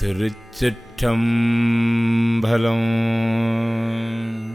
திருச்சிற்றம்பலம்.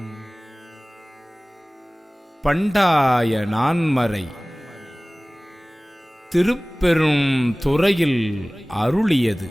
பண்டாய நான்மறை திருப்பெரும் துறையில் அருளியது.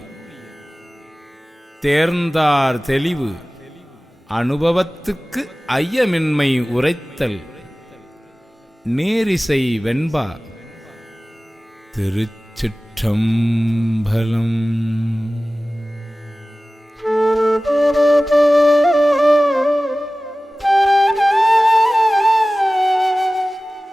தேர்ந்தார் தெளிவு அனுபவத்துக்கு ஐயமின்மை உரைத்தல். நேரிசை வெண்பா திருச்சிற்றம்பலம்.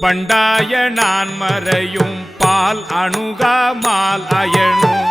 பண்டாய நான் மறையும் பால் அணுகா மால் அயனும்.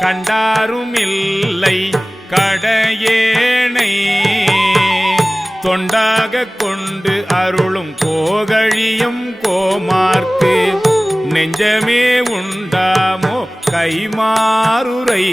கண்டாரும் இல்லை கடையேனை. தொண்டாக கொண்டு அருளும் கோகழியும் கோமார்க்கு. நெஞ்சமே உண்டாமோ கைமாறுரை.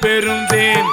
பெருந்தேன்.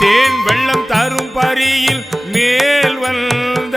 தேன் வெள்ளம் தரும் பரியில் மேல் வந்த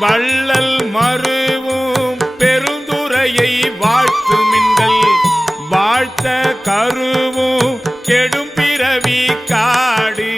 வள்ளல் மருவும் பெருந்துரையை வாழ்த்துமின்கள் வாழ்த்த கருவும் கெடும் பிறவி காடு.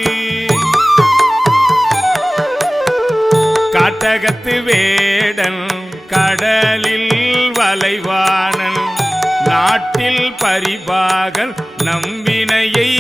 காட்டகத்து வேடன் கடலில் வலைவானன். நாட்டில் பரிபாகன் நம்பினையை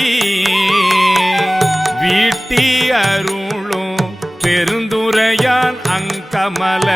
வீட்டி அருளும் பெருந்துரையான் அங்கமல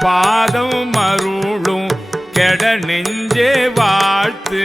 பாதம் அருளும் கெட நெஞ்சே வாழ்த்து.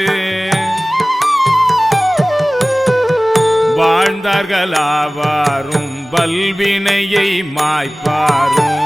வாழ்ந்தார்களாவாரும் பல்வினையை மாய்ப்பாரும்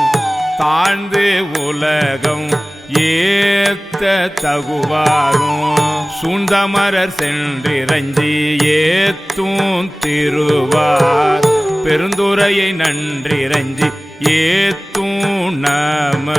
தாழ்ந்து உலகம் ஏத்த தகுவாரும் சூழ்ந்தமரர் சென்றிரஞ்சி ஏத்தும் திருவார். பெருந்துரையை நன்றிரஞ்சி ஏத்தும் நாம.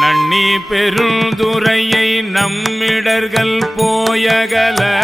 நன்னி பெருந்துரையை நம்மிடர்கள் போயகல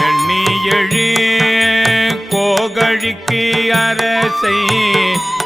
எண்ணி எழி கோகழிக்கு அரசை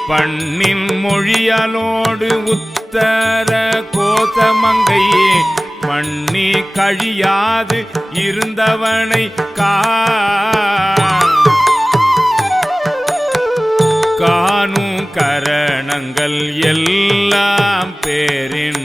பண்ணின் மொழியலோடு உத்தர கோசமங்கையே பண்ணி கழியாது இருந்தவனை காணும் கரணங்கள் எல்லாம் பேரின்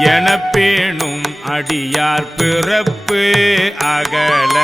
என பேணும் அடியார் பிறப்பு அகல.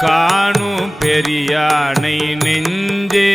காணும் பெரியானை நெஞ்சே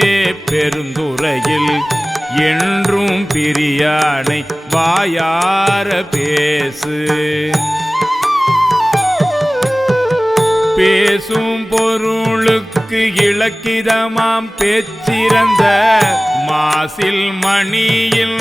பெருந்துறையில் என்றும் பிரியானை வாயார பேசு. பேசும் பொருளுக்கு இலக்கிதமாம் பேச்சிறந்த மாசில் மணியில்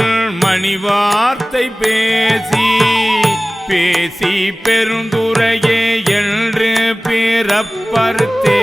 மணி வார்த்தை பேசி பேசி பெருந்துரையே என்று பிறப்பறுத்தே.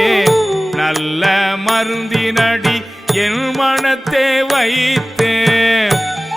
நல்ல மருந்தினடி என் மனத்தை வைத்து.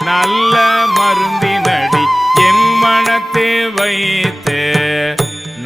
நல்ல மருந்தினடி என் மனத்தை வைத்து.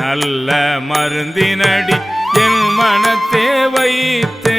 நல்ல மருந்தினடி என் மனத்தை வைத்து.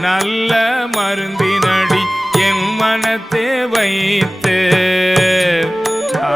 நல்ல மருந்தினடி மனத்தே வைத்து ஆ.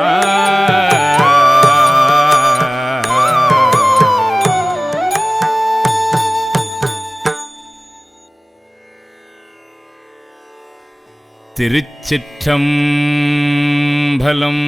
திருச்சிற்றம்பலம்